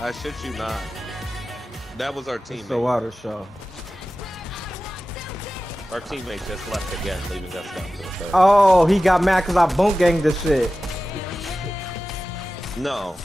I shit you not. That was our It's the teammate. water show. Our teammate just left again, leaving us down to the third. Oh, he got mad because I boom ganged this shit. No.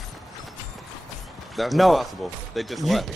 That's No. impossible. They just You- left.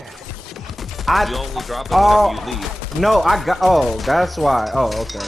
I You only drop it Oh. whenever you leave. no, I got. Oh, that's why. Oh, okay.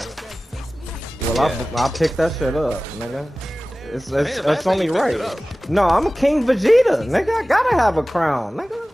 Well, Yeah. I I picked that shit up, nigga. It's it's, Damn, it's only right. it. No, I'm a King Vegeta, nigga. I gotta have a crown, nigga.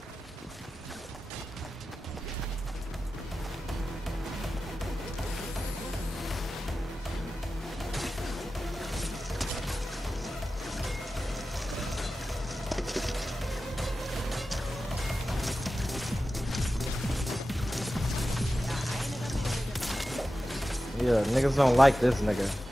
Yeah, niggas don't like this nigga.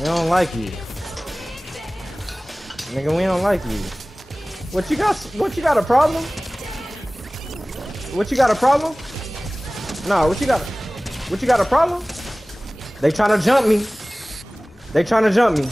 We don't like you. Nigga, we don't like you. What you got? What you got a problem? What you got a problem? Nah, what you got? What you got a problem? They trying to jump me. They trying to jump me.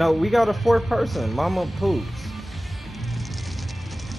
No, we got a fourth person. Mama poops.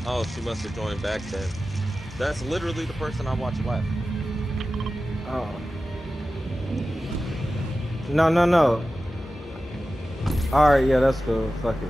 Oh, she must have joined back then. That's literally the person I watched left. Oh. No, no, no. Alright, yeah, that's cool. Fuck it.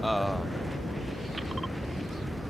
Uh,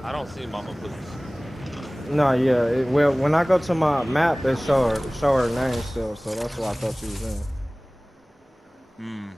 I don't see Mama Poops. No, yeah. It, well, when I go to my map, it show her, show her name still, so that's why I thought she was in. Hmm.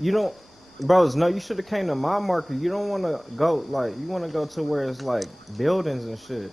You don't, bros. No, you should have came to my market. You don't want to go like you want to go to where it's like buildings and shit.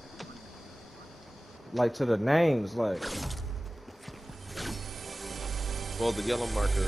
Like to the names, like. Well, the yellow marker.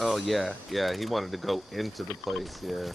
Oh yeah, yeah. He wanted to go into the place. Yeah.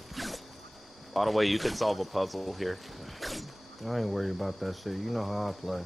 By the way, you can solve a puzzle here. I ain't worried about that shit. You know how I play.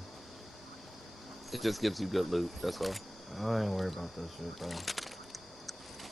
It just gives you good loot. That's all. I ain't worried about that shit though.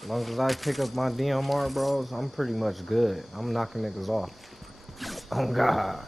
As long as I pick up my DMR, bros, I'm pretty much good. I'm knocking niggas off. Oh God.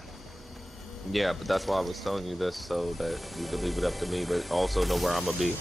Yeah, but that's why I was telling you this so that you could leave it up to me, but also know where I'm gonna be.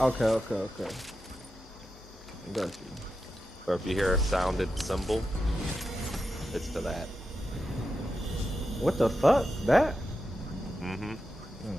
Okay, okay, okay. Got you. Or if you hear a sounded symbol, it's to that. What the fuck? That? Mm-hmm. Hmm.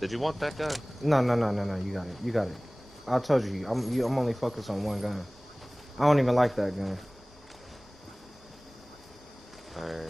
Did you want that gun? No, no, no, no, no. You got it. You got it. I told you. I'm. You, I'm only focused on one gun. I don't even like that gun. Alright.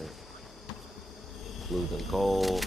Blue and gold.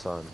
Son.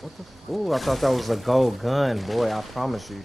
What the? F- Ooh, I thought that was a gold gun, boy. I promise you.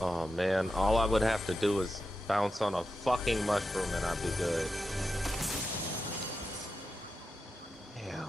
Oh man, all I would have to do is bounce on a fucking mushroom and I'd be good. Damn.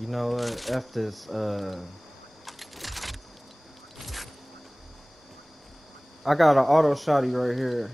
You know what? F this. Uh. I got an auto shotty right here.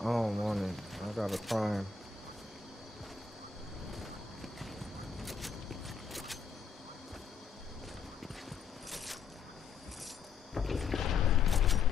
I don't want it. I got a prime.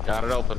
Got it open.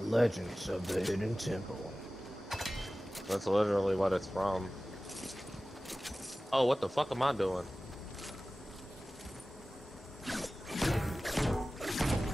Legends of the Hidden Temple. That's literally what it's from. Oh, what the fuck am I doing?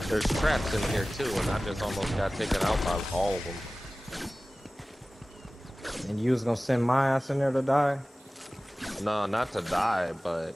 There's traps in here too, and I just almost got taken out by all of them. And you was gonna send my ass in there to die? No, not to die, but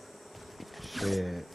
Shit.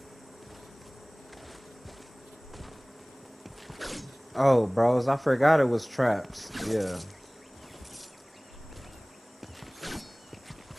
Oh, bros, I forgot it was traps. Yeah.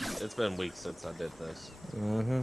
it's been weeks since I did this. Mm-hmm.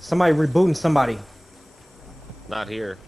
Somebody rebooting somebody. Not here.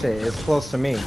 Shit, it's close to me.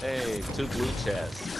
Hey, two blue chests.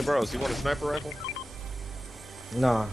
Hey bros, you want a sniper rifle? Nah.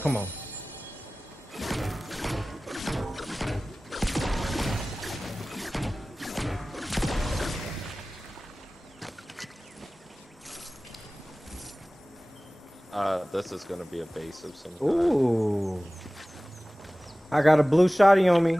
Come on. Uh, this is gonna be a base of some kind. Ooh. I got a blue shotty on me.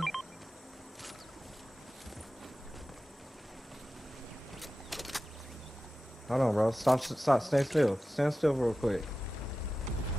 Hold on, bro. Stop, stop, stand still. Stand still real quick.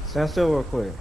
Stand still real quick.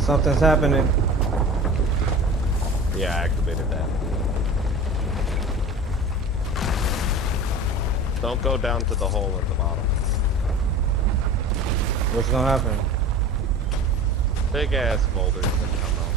Something's happening. Yeah, I activated that. Don't go down to the hole at the bottom. What's gonna happen? Big ass boulders that come out.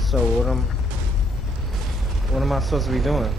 So what am what am I supposed to be doing?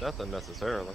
Nothing necessarily.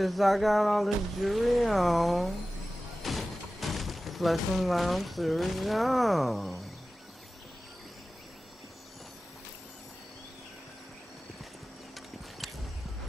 Cause I got all this jewelry on. Like some lounge series on.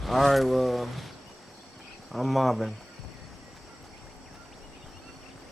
Alright, well, I'm mobbing.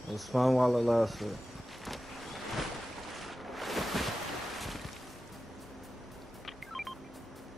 It was fun while it lasted.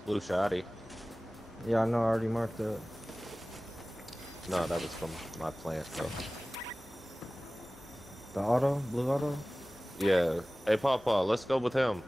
Blue shotty. Yeah, I know, I already marked that. No, that was from my plant though. The auto? Blue auto? Yeah. Hey Papa, let's go with him.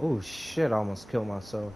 Oh shit, I almost killed myself.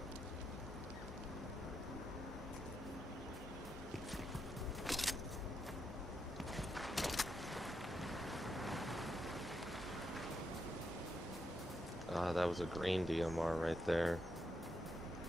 Ah, that was a green DMR right there.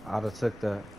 I'd have took that.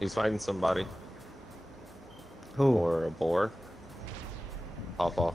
He's fighting somebody. Who? Or a boar. Papa.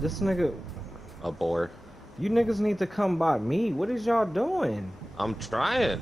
This nigga. A boar. You niggas need to come by me. What is y'all doing? I'm trying.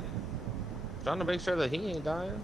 Trying to make sure that he ain't dying.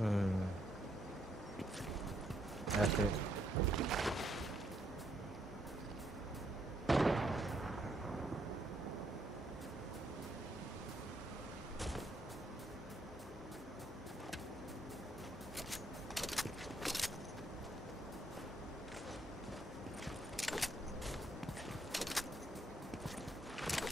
Hmm. Epic.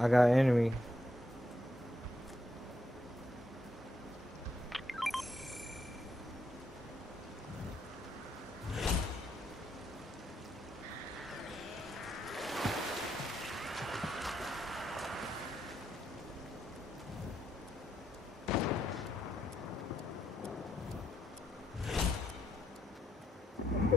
I got enemy.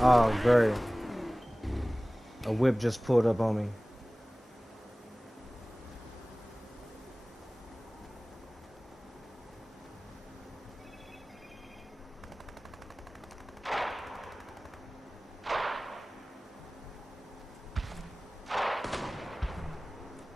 Oh, great. Just pulled up on me.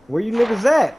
Where you niggas at?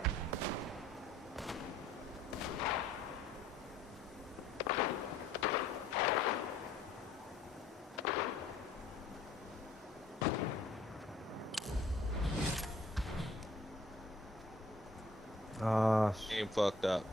Ah, sh- Game fucked up.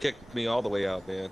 Kicked me all the way out, man.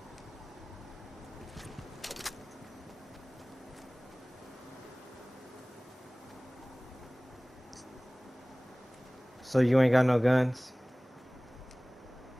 so you ain't got no guns?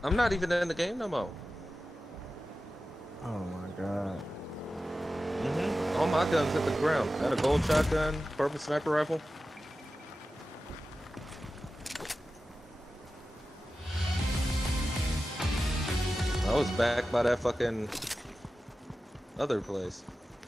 I'm not even in the game no more. Oh my god. hmm All my guns hit the ground. Got a gold shotgun, purple sniper rifle. I was back by that fucking other place.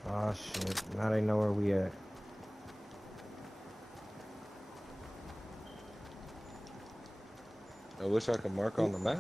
Oh shit. Now they know where we at. I wish I could mark on the map.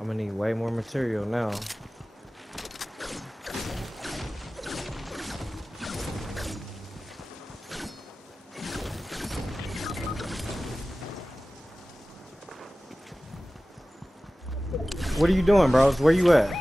I'm gonna need way more material now. What are you doing, bros? Where you at?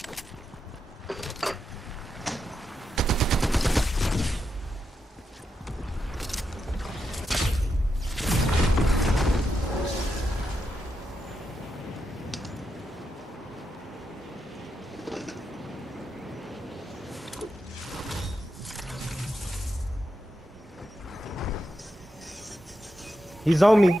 He's on me.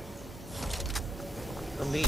On me.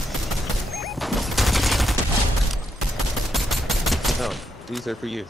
No, these are for you.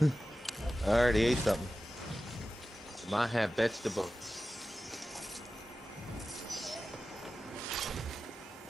I already ate something. Might have vegetables.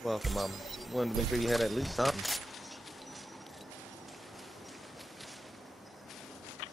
Welcome, Mom. Wanted to make sure you had at least something.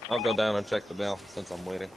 I'll go down and check the bell since I'm waiting.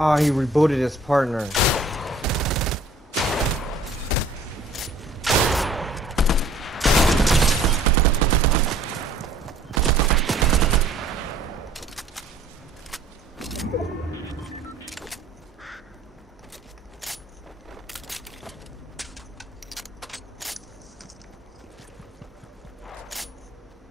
Oh, he rebooted his partner.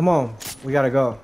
Come on, we gotta go.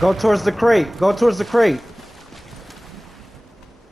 Go towards the crate. Go towards the crate.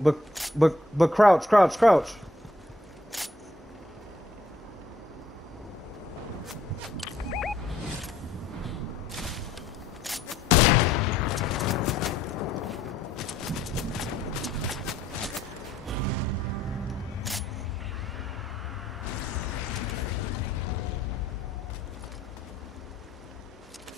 But but but crouch, crouch, crouch.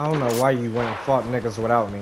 I don't know why you went and fought niggas without me.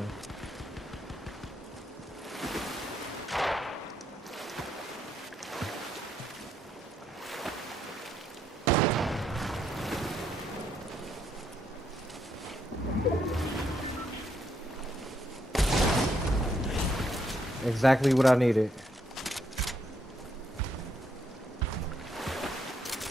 Exactly what I needed.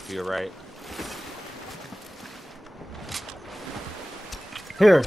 You're right. Here.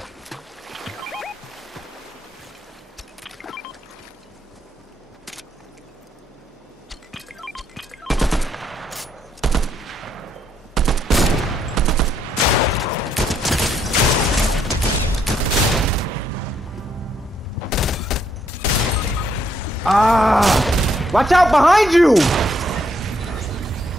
Ah! Watch out behind you!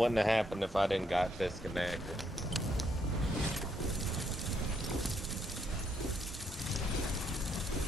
Wouldn't have happened if I didn't got disconnected.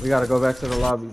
We gotta go back to the lobby.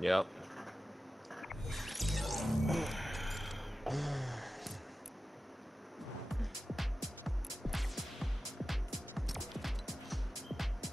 Yep.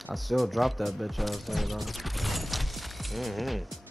I still dropped that bitch ass thing though. Mm-hmm.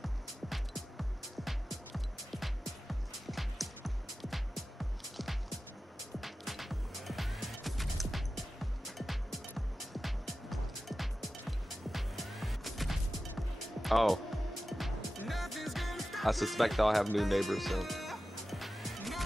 I suspect I'll have new neighbors soon.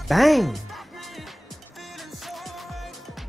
Bang!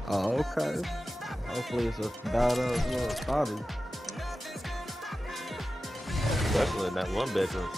Oh, okay. Hopefully it's a badass little spotty. Especially in that one bedroom.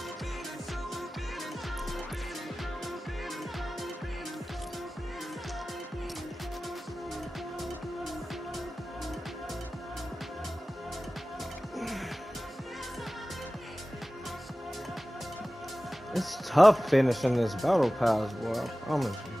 It's tough finishing this battle pass, boy. I promise you.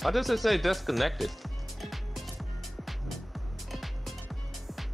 Why does it say disconnected?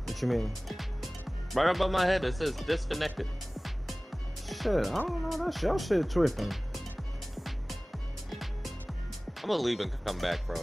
What you mean? Right above my head it says disconnected. Shit, I don't know. That's your shit tripping. I'm gonna leave and come back, bro.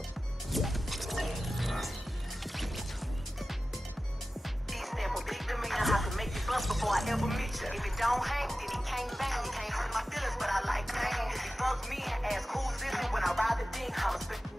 If it don't hang, then it can't bang. It can't hurt my feelings, but I like pain. If it bugs me and ask who's this when I ride the dick, I'm a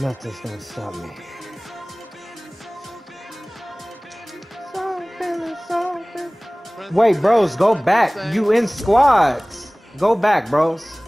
Nothing's gonna stop me. Wait, bros, go back. You in squads. Go back, bros.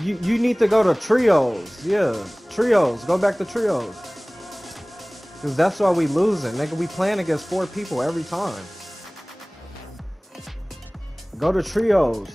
You you need to go to trios. Yeah, trios. Go back to trios. Cause that's why we losing, nigga. We playing against four people every time. Go to trios.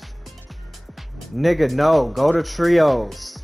Nigga, no. Go to trios.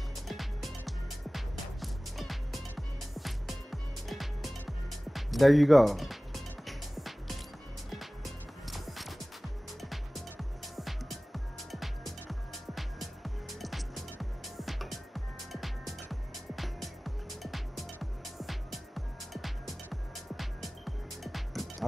There you go.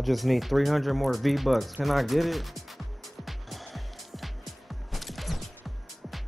Just need 300 more V-Bucks. Can I get it?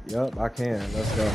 Yup, I can. Let's go.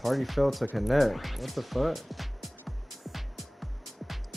Party failed to connect. What the fuck?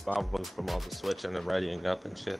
Bob was from all the switching and readying up and shit.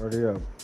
Ready up.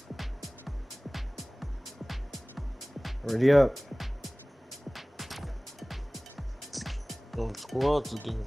Ready up. Oh, squads again.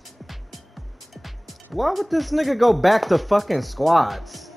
Why would this nigga go back to fucking squads?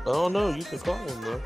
I don't know. You can call him though.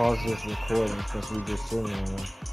Pause this recording since we just sitting it.